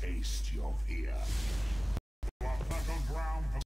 taste your fear. You are battleground